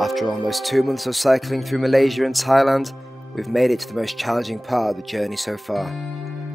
After almost two months of cycling through Malaysia and Thailand, we've made it to the most challenging part of the journey so far.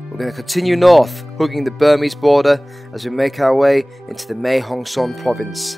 We're going to continue north, hugging the Burmese border as we make our way into the Mae Hong Son province.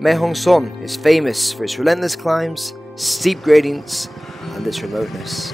Mae Hong Son is famous for its relentless climbs, steep gradients, and its remoteness.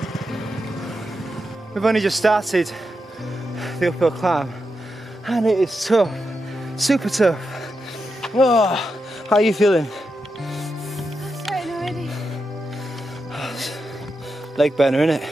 We've only just started the uphill climb, and it is tough, super tough. Oh, how are you feeling? Leg burner, innit?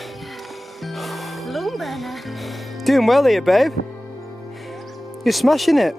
Burner. Doing well here, babe. You're smashing it.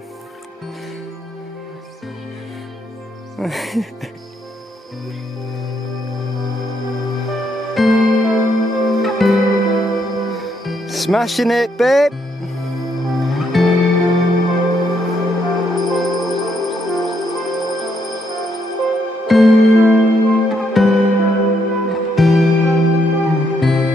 smashing it, babe.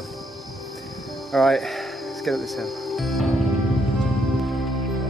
Tough. All right, let's get up this hill.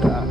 Like.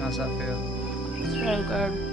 How's that feel? It's really good.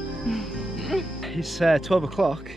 It's uh, 12 o'clock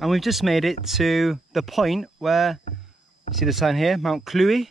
and we've just made it to the point where, see the sign here, Mount Cluey.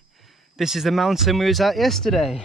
This is the mountain we was at yesterday.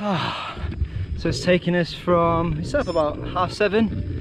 So it's taking us from, it's up about half seven.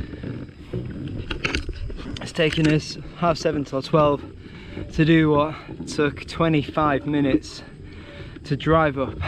Taking us half seven till 12 to do what took 25 minutes to drive up.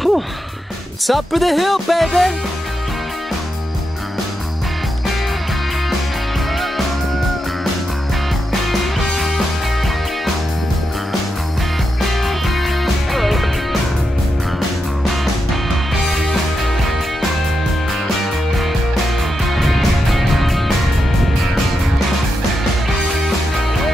Whew. Top of the hill, baby!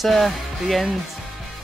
That's uh, the end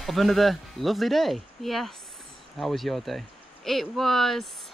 of another lovely day. Yes, How was your day? it was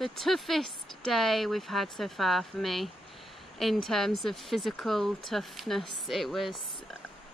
the toughest day we've had so far for me in terms of physical toughness. It was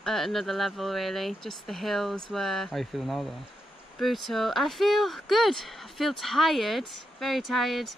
at another level, really. Just the hills were How are you feeling now though? brutal. I feel good. I feel tired, very tired,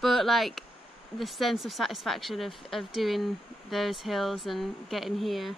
but like the sense of satisfaction of, of doing those hills and getting here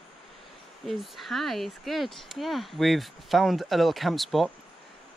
is high. It's good. Yeah. We've found a little camp spot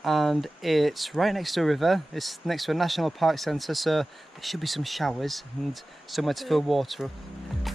and it's right next to a river. It's next to a national park centre so there should be some showers and somewhere to fill water up.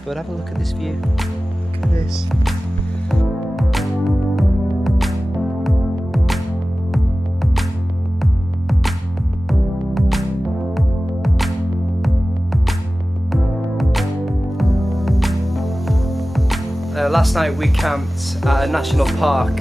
But have a look at this view. Look at this. Uh, last night we camped at a national park,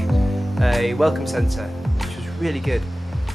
a welcome centre, which was really good.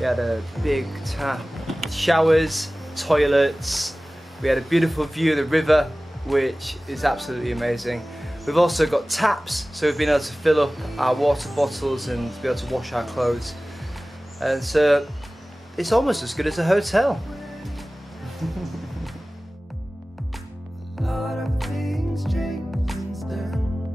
We had a big tap, showers, toilets. We had a beautiful view of the river, which is absolutely amazing. We've also got taps, so we've been able to fill up our water bottles and be able to wash our clothes. And so it's almost as good as a hotel.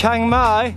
Chiang Mai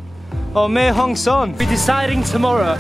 or Mae Hong Son. We're deciding tomorrow.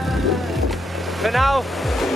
For now,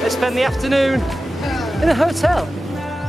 let's spend the afternoon in a hotel.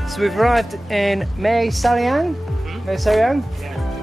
So we've arrived in Mae Sariang. Mae Sariang?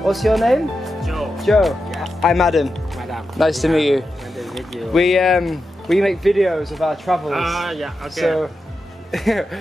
What's your name? Joe. Joe. I'm Adam. Madam. Nice to meet you. Nice to meet you. We um we make videos of our travels. Ah, yeah, okay. So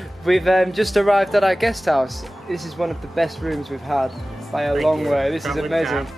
we've um, just arrived at our guest house. This is one of the best rooms we've had by a Thank long you. way. This Come is amazing.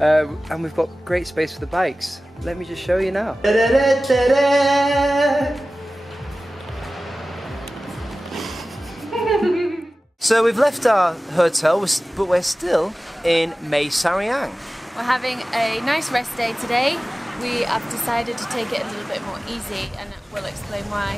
Uh, and we've got great space for the bikes. Let me just show you now. so we've left our hotel, but we're still in Mae Sariang. We're having a nice rest day today. We have decided to take it a little bit more easy and we'll explain why.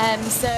Um, so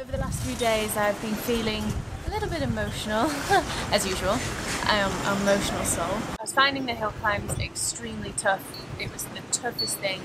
over the last few days I've been feeling A little bit emotional, as usual. I am an emotional soul. I was finding the hill climbs extremely tough. It was the toughest thing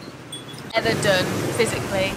ever done physically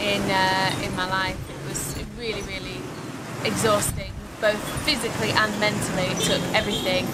in uh, in my life. It was really, really exhausting, both physically and mentally. It took everything,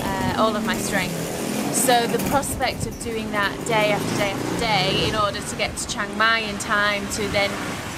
uh, all of my strength. So the prospect of doing that day after day after day in order to get to Chiang Mai in time to then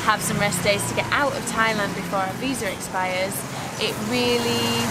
have some rest days to get out of Thailand before our visa expires, it really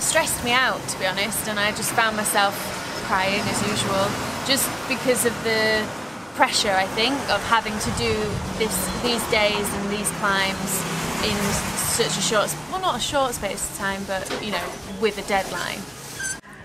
stressed me out to be honest and I just found myself crying as usual just because of the pressure I think of having to do this these days and these climbs in such a short well not a short space of time but you know with a deadline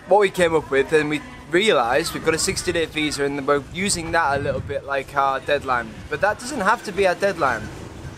what we came up with and we realised we've got a 60 day visa and we're using that a little bit like our deadline. But that doesn't have to be our deadline.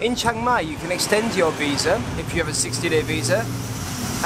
In Chiang Mai you can extend your visa if you have a 60 day visa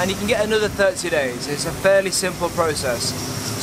and you can get another 30 days. It's a fairly simple process.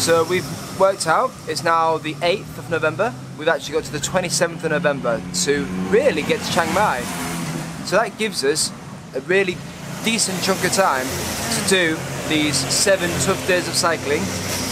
So we've worked out, it's now the 8th of November. We've actually got to the 27th of November to really get to Chiang Mai. So that gives us a really decent chunk of time to do these seven tough days of cycling.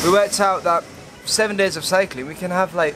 We worked out that seven days of cycling we can have like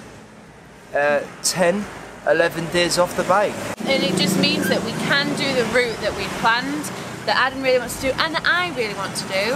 uh, 10, 11 days off the bike. And it just means that we can do the route that we planned, that Adam really wants to do and that I really want to do.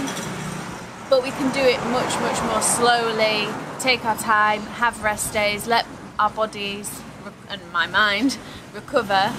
But we can do it much, much more slowly, take our time, have rest days, let our bodies and my mind recover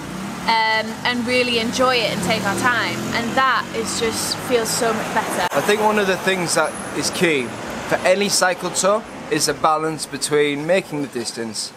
um, and really enjoy it and take our time. And that is just feels so much better. I think one of the things that is key for any cycle tour is a balance between making the distance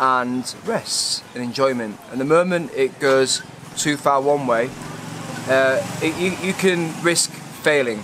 and rest and enjoyment. And the moment it goes too far one way, uh, it, you, you can risk failing.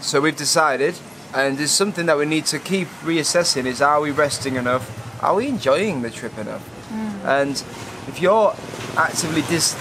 So we've decided, and it's something that we need to keep reassessing: is are we resting enough? Are we enjoying the trip enough? Mm. And if you're actively dis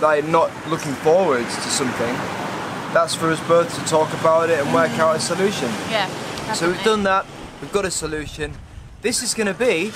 like not looking forward to something, that's for us both to talk about it and work out a solution. Yeah. Definitely. So we've done that. We've got a solution. This is going to be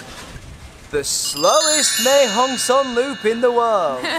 the slowest Mae Hong Son loop in the world. but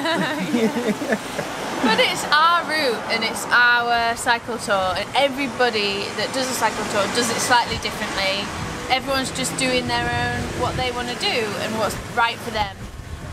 it's our route and it's our cycle tour and everybody that does a cycle tour does it slightly differently. Everyone's just doing their own what they want to do and what's right for them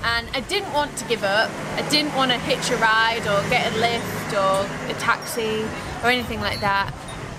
and I didn't want to give up. I didn't want to hitch a ride or get a lift or a taxi or anything like that.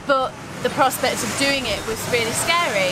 But the prospect of doing it was really scary.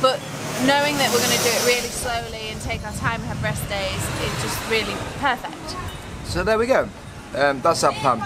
But knowing that we're going to do it really slowly and take our time and have rest days is just really perfect. So there we go. Um, that's our plan.